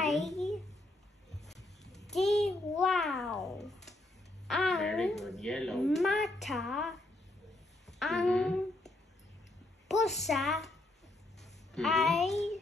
I D wow Very Mata Ang mm-hmm. Busa mm-hmm. I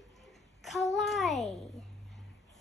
Kalai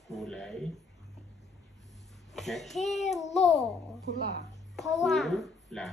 Kulai Pilo Pula Pula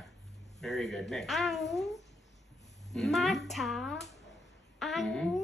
Very good next Ang. Mm-hmm. Mata Ang. Mm-hmm.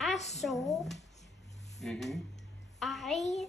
Aso mm-hmm. Ay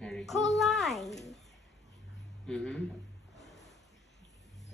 Very good. kulay. Mhm.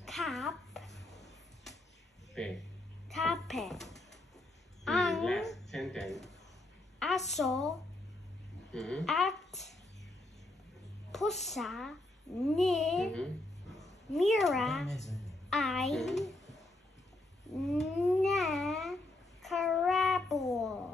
Kap, Okay. kape. Mhm. Ang Last sentence. aso Mhm. at pusa ni Mhm. Mira ay Mhm. na karabo.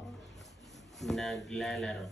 Naglalaro.